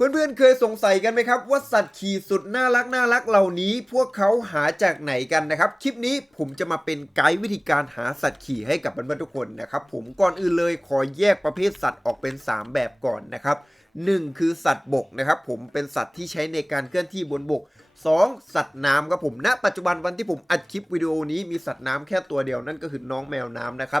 เพื่อนๆเคยสงสัยกันไหมครับว่าสัตว์ขี่สุดน่ารักน่ารักเหล่านี้ พวกเขาหาจากไหนกันนะครับคลิปนี้ผมจะมาเป็นไกด์วิธีการหาสัตว์ขี่ให้กับเพื่อนๆทุกคนนะครับผมก่อนอื่นเลยขอแยกประเภทสัตว์ออกเป็น 3 แบบก่อนนะครับ 1 คือสัตว์บกนะครับผมเป็นสัตว์ที่ใช้ในการเคลื่อนที่บนบก 2. สัตว์น้ำครับผมณปัจจุบันวันที่ผมอัดคลิปวิดีโอนี้มีสัตว์น้ำแค่ตัวเดียวนั่นก็คือน้องแมวน้ำนะครั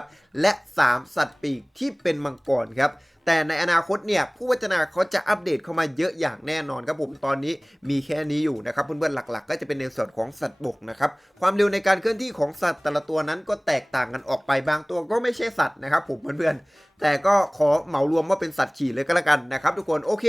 บและ 3 สัตว์ปีกที่เป็นมังกรครับ แต่ในอนาคตเนี่ยผู้วัฒนาเขาจะอัปเดตเข้ามาเยอะอย่างแน่นอนครับผมตอนนี้มีแค่นี้อยู่นะครับเพื่อนๆหลักๆ ก็จะเป็นในส่วนของสัตว์บกนะครับความเร็วในการเคลื่อนที่ของสัตว์แต่ละตัวนั้นก็แตกต่างกันออกไปบางตัวก็ไม่ใช่สัตว์นะครับผมเพื่อนๆแต่ก็ขอเหมารวมว่าเป็นสัตว์ขี่เลยก็แล้วกันนะครับทุกคนโอเค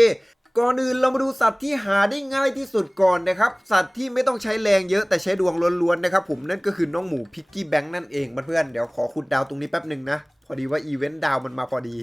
ก่อนอื่นเรามาดูสัตว์ที่หาได้ง่ายที่สุดก่อนนะครับ สัตว์ที่ไม่ต้องใช้แรงเยอะแต่ใช้ดวงล้วนๆนะครับผมนั่นก็คือน้องหมูพิกกี้แบงค์นั่นเองเพื่อนๆเดี๋ยวขอขุดดาวตรงนี้แป๊บหนึ่งนะ พอดีว่าอีเวนต์ดาวมันมาพอดี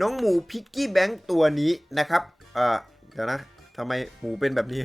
น้องหมูพิกกี้แบงค์ตัวนี้นะครับเอ่อเดี๋ยวนะทำไมหมูเป็นแบบนี้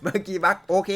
เมื่อกี้บักโอเค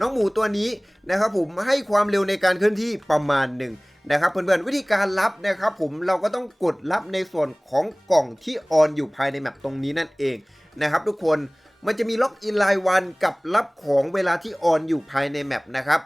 น้องหมูตัวนี้นะครับผมให้ความเร็วในการเคลื่อนที่ประมาณหนึ่งนะครับเพื่อนๆวิธีการรับนะครับผมเราก็ต้องกดรับในส่วนของกล่องที่ออนอยู่ภายในแมปตรงนี้นั่นเองนะครับทุกคนมันจะมีล็อกอินรายวันกับรับของเวลาที่ออนอยู่ภายในแมปนะครับ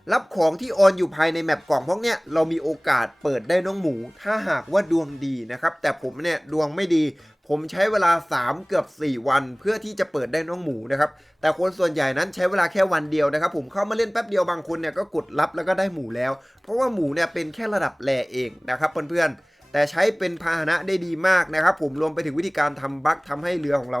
รับของที่ออนอยู่ภายในแมปกล่องพวกเนี้ยเรามีโอกาสเปิดได้น้องหมู ถ้าหากว่าดวงดีนะครับ แต่ผมเนี่ยดวงไม่ดี ผมใช้เวลา 3 เกือบ 4 วัน เพื่อที่จะเปิดได้น้องหมูนะครับ แต่คนส่วนใหญ่นั้นใช้เวลาแค่วันเดียวนะครับ ผมเข้ามาเล่นแป๊บเดียวบางคนเนี่ยก็กดรับแล้วก็ได้หมูแล้ว เพราะว่าหมูเนี่ยเป็นแค่ระดับแรเองนะครับเพื่อนๆแต่ใช้เป็นพาหนะได้ดีมากนะครับผมรวมไปถึงวิธีการทำบั๊กทำให้เรือของเรา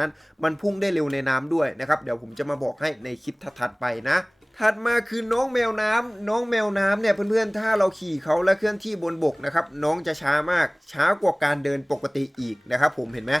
นั้น มันพุ่งได้เร็วในน้ำด้วยนะครับ เดี๋ยวผมจะมาบอกให้ในคลิปถัดไปนะ ถัดมาคือน้องแมวน้ำน้องแมวน้ำเนี่ยเพื่อนๆ ถ้าเราขี่เขาและเคลื่อนที่บนบกนะครับน้องจะช้ามาก ช้ากว่าการเดินปกติอีกนะครับ ผมเห็นไหม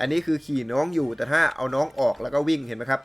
อันนี้คือขี่น้องอยู่แต่ถ้าเอาน้องออกแล้วก็วิ่งเห็นไหมครับ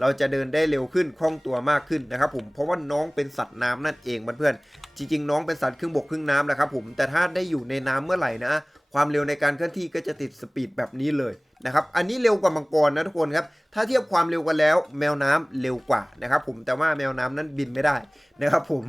เราจะเดินได้เร็วขึ้นคล่องตัวมากขึ้นนะครับ ผมเพราะว่าน้องเป็นสัตว์น้ำนั่นเองเพื่อนๆจริง ๆ น้องเป็นสัตว์ครึ่งบกครึ่งน้ำแหละครับ ผมแต่ถ้าได้อยู่ในน้ำเมื่อไหร่นะความเร็วในการเคลื่อนที่ก็จะติดสปีดแบบนี้เลยนะครับ อันนี้เร็วกว่ามังกรนะทุกคนครับ ถ้าเทียบความเร็วกันแล้ว แมวน้ำเร็วกว่านะครับ ผมแต่ว่าแมวน้ำนั้นบินไม่ได้นะครับ ผม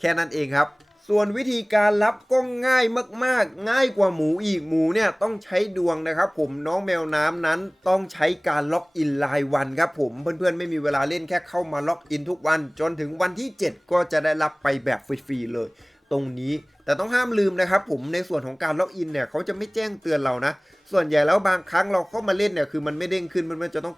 แค่นั้นเองครับ ส่วนวิธีการรับก็ง่ายมากๆ ง่ายกว่าหมูอีกหมูเนี่ยต้องใช้ดวงนะครับ ผมน้องแมวน้ำนั้นต้องใช้การล็อกอินรายวันครับผมเพื่อนๆไม่มีเวลาเล่นแค่เข้ามาล็อกอินทุกวัน จนถึงวันที่ 7 ก็จะได้รับไปแบบฟรีๆเลย ตรงนี้แต่ต้องห้ามลืมนะครับ ผมในส่วนของการล็อกอินเนี่ยเขาจะไม่แจ้งเตือนเรานะ ส่วนใหญ่แล้วบางครั้งเราเข้ามาเล่นเนี่ยคือมันไม่เด้งขึ้นมันจะต้อง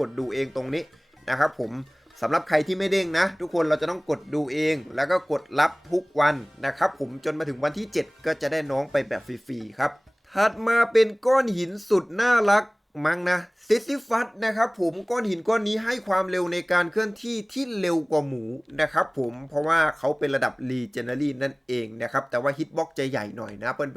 กดดูเองตรงนี้นะครับผมสำหรับใครที่ไม่เด้งนะ ทุกคนเราจะต้องกดดูเอง แล้วก็กดรับทุกวันนะครับผมจนมาถึงวันที่ 7 ก็จะได้น้องไปแบบฟรีๆครับถัดมาเป็นก้อนหินสุดน่ารัก มั้งนะซิซิฟัสนะครับผมก้อนหินก้อนนี้ให้ความเร็วในการเคลื่อนที่ที่เร็วกว่าหมูนะครับผมเพราะว่าเขาเป็นระดับรีเจเนอรี่นั่นเองนะครับแต่ว่าฮิตบ็อกจะใหญ่หน่อยนะเ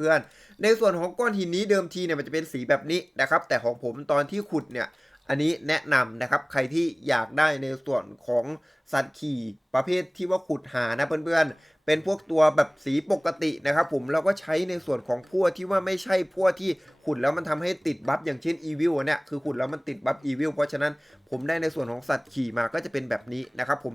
พื่อนๆในส่วนของก้อนหินนี้เดิมทีเนี่ยมันจะเป็นสีแบบนี้นะครับแต่ของผมตอนที่ขุดเนี่ย อันนี้แนะนำนะครับใครที่อยากได้ในส่วนของสัตว์ขี่ประเภทที่ว่าขุดหานะเพื่อนๆ เป็นพวกตัวแบบสีปกตินะครับผมเราก็ใช้ในส่วนของพั่วที่ว่าไม่ใช่พั่วที่ขุดแล้วมันทำให้ติดบัฟอย่างเช่นอีวิลเนี่ยคือขุดแล้วมันติดบัฟอีวิลเพราะฉะนั้นผมได้ในส่วนของสัตว์ขี่มาก็จะเป็นแบบนี้นะครับผม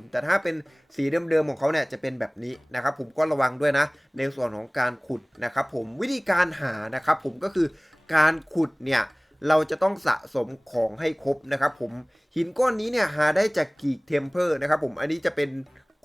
แต่ถ้าเป็นสีเดิมๆของเขาเนี่ยจะเป็นแบบนี้นะครับผมก็ระวังด้วยนะ ในส่วนของการขุดนะครับผมวิธีการหานะครับผมก็คือการขุดเนี่ย เราจะต้องสะสมของให้ครบนะครับผมหินก้อนนี้เนี่ยหาได้จากกีกเทมเพอร์นะครับผมอันนี้จะเป็น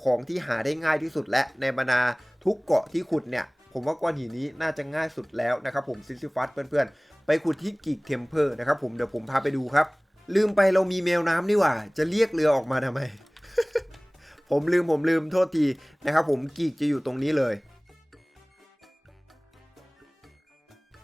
ของที่หาได้ง่ายที่สุดและในบรรดาทุกเกาะที่ขุดเนี่ยผมว่าก้อนหินนี้น่าจะง่ายสุดแล้วนะครับผมซิซิฟัสเพื่อนๆ ไปขุดที่กีกเทมเพอร์นะครับผมเดี๋ยวผมพาไปดูครับ ลืมไปเรามีแมวน้ำนี่หว่า จะเรียกเรือออกมาทำไม ผมลืมผมลืมโทษทีนะครับผมกีกจะอยู่ตรงนี้เลย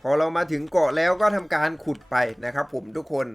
พอเรามาถึงเกาะแล้วก็ทำการขุดไปนะครับ ผมทุกคน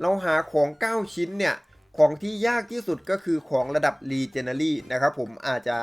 เราหาของ 9 ชิ้นเนี่ย ของที่ยากที่สุดก็คือของระดับ Legendary นะครับผมอาจจะ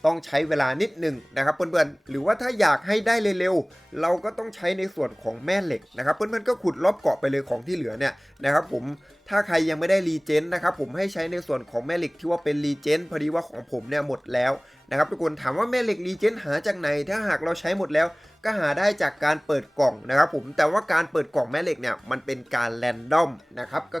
ต้องใช้เวลานิดหนึ่งนะครับเพื่อนๆ หรือว่าถ้าอยากให้ได้เร็วๆ เราก็ต้องใช้ในส่วนของแม่เหล็กนะครับเพื่อนๆ ก็ขุดรอบเกาะไปเลยของที่เหลือเนี่ยนะครับผม ถ้าใครยังไม่ได้รีเจนนะครับผมให้ใช้ในส่วนของแม่เหล็กที่ว่าเป็นรีเจนพอดีว่าของผมเนี่ยหมดแล้วนะครับทุกคนถามว่าแม่เหล็กรีเจนหาจากไหน ถ้าหากเราใช้หมดแล้ว ก็หาได้จากการเปิดกล่องนะครับผมแต่ว่าการเปิดกล่องแม่เหล็กเนี่ยมันเป็นการแรนดอมนะครับก็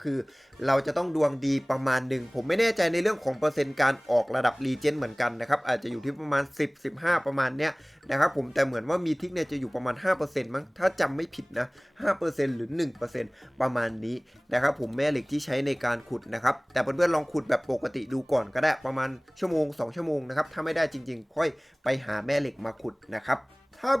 คือเราจะต้องดวงดีประมาณหนึ่งผมไม่แน่ใจในเรื่องของเปอร์เซ็นต์การออกระดับรีเจนเหมือนกันนะครับอาจจะอยู่ที่ประมาณ 10 15 ประมาณเนี้ยนะครับผมแต่เหมือนว่ามีทิกเนี่ยจะอยู่ประมาณ 5%มั้งถ้าจำไม่ผิดนะ 5%หรือ 1%ประมาณนี้นะครับผมแม่เหล็กที่ใช้ในการขุดนะครับแต่เพื่อนๆลองขุดแบบปกติดูก่อนก็ได้ประมาณชั่วโมง 2 ชั่วโมงนะครับถ้าไม่ได้จริงๆ ค่อยไปหาแม่เหล็กมาขุดนะครับถ้าเ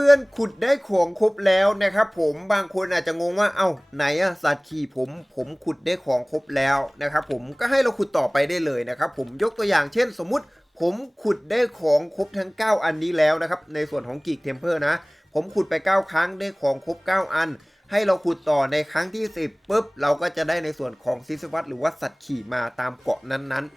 พื่อนๆขุดได้ของครบแล้วนะครับผมบางคนอาจจะงงว่าเอ้าไหนอะสัตว์ขี่ผมผมขุดได้ของครบแล้วนะครับผมก็ให้เราขุดต่อไปได้เลยนะครับผมยกตัวอย่างเช่น สมมติ ผมขุดได้ของครบทั้ง 9 อันนี้แล้วนะครับ ในส่วนของกีกเทมเพอร์นะ ผมขุดไป 9 ครั้งได้ของครบ 9 อัน ให้เราขุดต่อในครั้งที่ 10ปุ๊บเราก็จะได้ในส่วนของซิสวัตหรือว่าสัตว์ขี่มาตามเกาะนั้น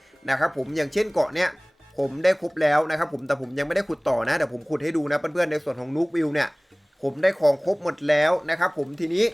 ๆนะครับผมอย่างเช่นเกาะเนี้ยผมได้ครบแล้วนะครับผมแต่ผมยังไม่ได้ขุดต่อนะเดี๋ยวผมขุดให้ดูนะเพื่อนๆในส่วนของนูกวิวเนี่ยผมได้ของครบหมดแล้วนะครับผมทีนี้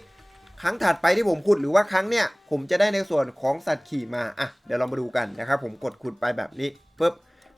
ครั้งถัดไปที่ผมขุดหรือว่าครั้งเนี่ยผมจะได้ในส่วนของสัตว์ขี่มาอะเดี๋ยวเรามาดูกันนะครับผมกดขุดไปแบบนี้ปุ๊บ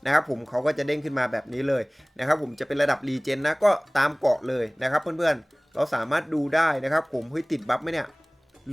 นะครับผมเขาก็จะเด้งขึ้นมาแบบนี้เลยนะครับผมจะเป็นระดับรีเจนนะก็ตามเกาะเลยนะครับเพื่อนๆเราสามารถดูได้นะครับ ผมเฮ้ยติดบัฟไหมเนี่ย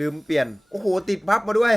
ลืมเปลี่ยนโอ้โหติดบัฟมาด้วย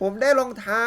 ผมได้รองเท้า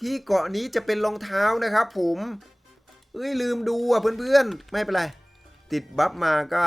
ที่เกาะนี้จะเป็นรองเท้านะครับ ผมเอ้ยลืมดูอะเพื่อนๆ ไม่เป็นไร ติดบัฟมาก็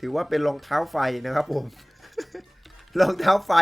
ถือว่าเป็นรองเท้าไฟนะครับผม รองเท้าไฟ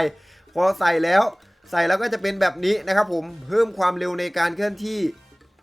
พอใส่แล้ว ใส่แล้วก็จะเป็นแบบนี้นะครับผมเพิ่มความเร็วในการเคลื่อนที่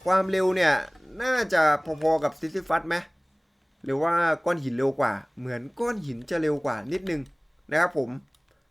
ความเร็วเนี่ยน่าจะพอๆกับซิซิฟัสไหมหรือว่าก้อนหินเร็วกว่า เหมือนก้อนหินจะเร็วกว่านิดนึงนะครับผม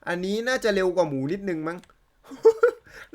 อันนี้น่าจะเร็วกว่าหมูนิดนึงมั้ง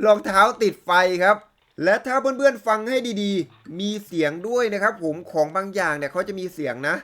รองเท้าติดไฟครับ และถ้าเพื่อนๆฟังให้ดีๆ มีเสียงด้วยนะครับผมของบางอย่างเนี่ยเขาจะมีเสียงนะ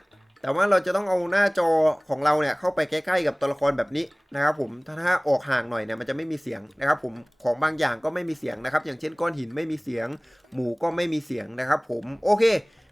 แต่ว่าเราจะต้องเอาหน้าจอของเราเนี่ยเข้าไปใกล้ๆกับตัวละครแบบนี้นะครับผมถ้าออกห่างหน่อยเนี่ยมันจะไม่มีเสียงนะครับผมของบางอย่างก็ไม่มีเสียงนะครับ อย่างเช่นก้อนหินไม่มีเสียง หมูก็ไม่มีเสียงนะครับผมโอเค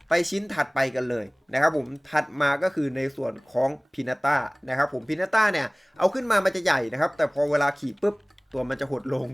ไปชิ้นถัดไปกันเลยนะครับผมถัดมาก็คือในส่วนของพินาต้านะครับผมพินาต้าเนี่ยเอาขึ้นมามันจะใหญ่นะครับ แต่พอเวลาขี่ปุ๊บตัวมันจะหดลง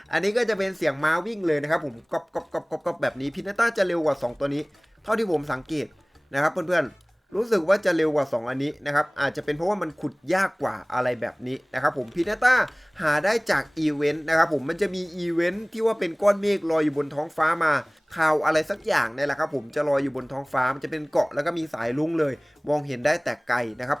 อันนี้ก็จะเป็นเสียงม้าวิ่งเลยนะครับผมก๊อบก๊อบก๊อบก๊อบก๊อบแบบนี้พินาต้าจะเร็วกว่า 2 ตัวนี้ เท่าที่ผมสังเกต นะครับเพื่อนๆ รู้สึกว่าจะเร็วกว่า 2 อันนี้นะครับ อาจจะเป็นเพราะว่ามันขุดยากกว่าอะไรแบบนี้นะครับผมพินาต้าหาได้จากอีเวนต์นะครับผมมันจะมีอีเวนต์ที่ว่าเป็นก้อนเมฆลอยอยู่บนท้องฟ้ามาข่าวอะไรสักอย่างนี่แหละครับผมจะลอยอยู่บนท้องฟ้ามันจะเป็นเกาะแล้วก็มีสายลุงเลย มองเห็นได้แต่ไกลนะครับ เ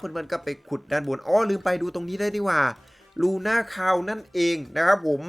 พื่อนๆก็ไปขุดด้านบนอ๋อลืมไปดูตรงนี้ได้ดีกว่าลูน่าคาวนั่นเองนะครับผม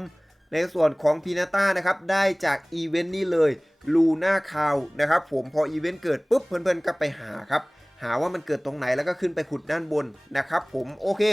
ในส่วนของพีนาต้านะครับได้จากอีเวนต์นี้เลยลูน่าคาวนะครับผมพออีเวนต์เกิดปุ๊บเพื่อนๆก็ไปหาครับหาว่ามันเกิดตรงไหนแล้วก็ขึ้นไปขุดด้านบนนะครับผมโอเค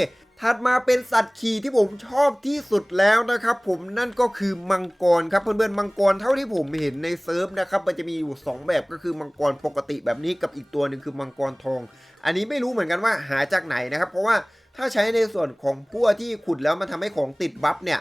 ถัดมาเป็นสัตว์ขี่ที่ผมชอบที่สุดแล้วนะครับผมนั่นก็คือมังกรครับเพื่อนๆมังกรเท่าที่ผมเห็นในเซิร์ฟนะครับมันจะมีอยู่ 2 แบบก็คือมังกรปกติแบบนี้กับอีกตัวหนึ่งคือมังกรทอง อันนี้ไม่รู้เหมือนกันว่าหาจากไหนนะครับ เพราะว่าถ้าใช้ในส่วนของพวกที่ขุดแล้วมันทำให้ของติดบัฟเนี่ย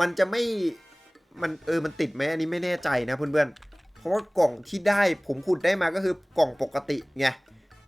มันจะไม่มันเออมันติดไหมอันนี้ไม่แน่ใจนะเพื่อนๆเพราะว่ากล่องที่ได้ผมขุดได้มาก็คือกล่องปกติไง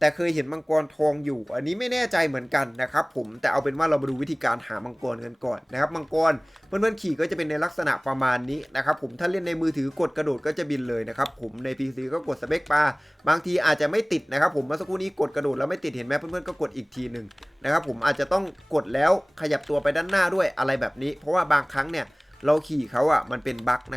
แต่เคยเห็นมังกรทองอยู่ อันนี้ไม่แน่ใจเหมือนกันนะครับผมแต่เอาเป็นว่าเรามาดูวิธีการหามังกรกันก่อนนะครับมังกรเพื่อนๆขี่ก็จะเป็นในลักษณะประมาณนี้นะครับผมถ้าเล่นในมือถือกดกระโดดก็จะบินเลยนะครับผมใน PC ก็กดสเปคปลาบางทีอาจจะไม่ติดนะครับผมเมื่อสักครู่นี้กดกระโดดแล้วไม่ติดเห็นไหมเพื่อนๆก็กดอีกทีหนึ่งนะครับผมอาจจะต้องกดแล้วขยับตัวไปด้านหน้าด้วยอะไรแบบนี้ เพราะว่าบางครั้งเนี่ยเราขี่เขาอะมันเป็นบั๊กน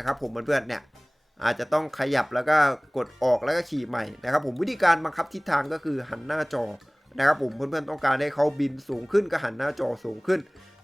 ะครับผมเพื่อนๆเนี่ย อาจจะต้องขยับแล้วก็กดออกแล้วก็ขี่ใหม่นะครับผมวิธีการบังคับทิศทางก็คือหันหน้าจอนะครับผมเพื่อนๆต้องการให้เขาบินสูงขึ้นก็หันหน้าจอสูงขึ้น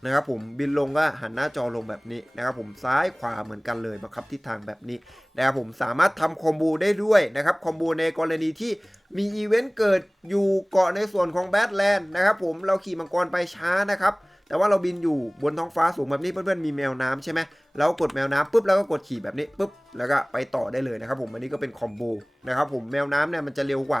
นะครับผมบินลงก็หันหน้าจอลงแบบนี้นะครับผมซ้ายขวาเหมือนกันเลยบังคับทิศทางแบบนี้นะครับผมสามารถทำคอมโบได้ด้วยนะครับคอมโบในกรณีที่มีอีเวนต์เกิดอยู่เกาะในส่วนของแบทแลนด์นะครับผมเราขี่มังกรไปช้านะครับ แต่ว่าเราบินอยู่บนท้องฟ้าสูงแบบนี้เพื่อนๆมีแมวน้ำใช่ไหมเรากดแมวน้ำปุ๊บแล้วก็กดขี่แบบนี้ปุ๊บแล้วก็ไปต่อได้เลยนะครับผมอันนี้ก็เป็นคอมโบนะครับผมแมวน้ำเนี่ยมันจะเร็วกว่า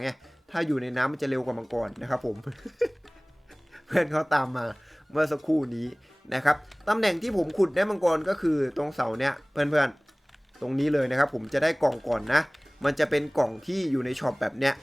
ไงถ้าอยู่ในน้ำมันจะเร็วกว่ามังกรนะครับผม เพื่อนเขาตามมาเมื่อสักครู่นี้นะครับตำแหน่งที่ผมขุดได้มังกรก็คือตรงเสาเนี่ยเพื่อนๆตรงนี้เลยนะครับผมจะได้กล่องก่อนนะ มันจะเป็นกล่องที่อยู่ในช็อปแบบเนี้ย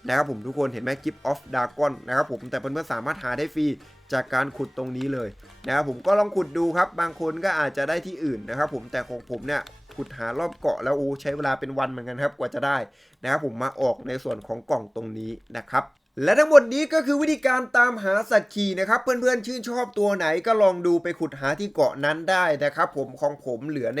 นะครับผมทุกคนเห็นไหม Gift of Dragon นะครับผมแต่เพื่อนๆสามารถหาได้ฟรีจากการขุดตรงนี้เลยนะครับผมก็ลองขุดดูครับ บางคนก็อาจจะได้ที่อื่นนะครับผมแต่ของผมเนี่ยขุดหารอบเกาะแล้วโอ้ใช้เวลาเป็นวันเหมือนกันครับกว่าจะได้นะครับผมมาออกในส่วนของกล่องตรงนี้นะครับ และทั้งหมดนี้ก็คือวิธีการตามหาสัตว์ขี่นะครับ เพื่อนๆชื่นชอบตัวไหนก็ลองดูไปขุดหาที่เกาะนั้นได้นะครับ ผมของผมเหลือใน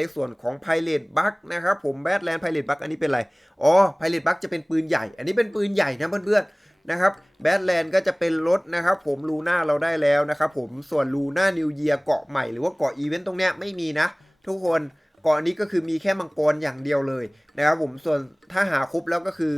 ส่วนของไพเรตบัคนะครับผมแบทแลนด์ไพเรตบัคอันนี้เป็นอะไรอ๋อไพเรตบัคจะเป็นปืนใหญ่ อันนี้เป็นปืนใหญ่นะเพื่อนๆนะครับแบทแลนด์ก็จะเป็นรถนะครับ ผมลูน่าเราได้แล้วนะครับผมส่วนลูน่านิวเยียเกาะใหม่หรือว่าเกาะอีเวนต์ตรงเนี้ยไม่มีนะ ทุกคนเกาะนี้ก็คือมีแค่มังกรอย่างเดียวเลยนะครับผมส่วนถ้าหาครบแล้วก็คือ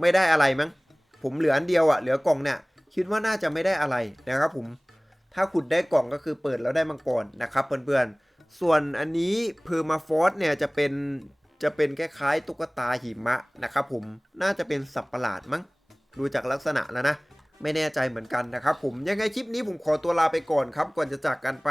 ไม่ได้อะไรมั้ง ผมเหลืออันเดียวอะเหลือกล่องเนี่ยคิดว่าน่าจะไม่ได้อะไรนะครับผมถ้าขุดได้กล่องก็คือเปิดแล้วได้มังกรนะครับเพื่อนๆ ส่วนอันนี้เพอร์มาฟอสเนี่ยจะเป็นจะเป็นคล้ายๆตุ๊กตาหิมะนะครับผมน่าจะเป็นสับประหลาดมั้งดูจากลักษณะแล้วนะ ไม่แน่ใจเหมือนกันนะครับผมยังไงคลิปนี้ผมขอตัวลาไปก่อนครับ ก่อนจะจากกันไป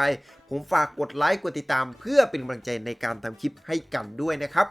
ผมฝากกดไลค์กดติดตาม เพื่อเป็นกำลังใจในการทำคลิปให้กันด้วยนะครับ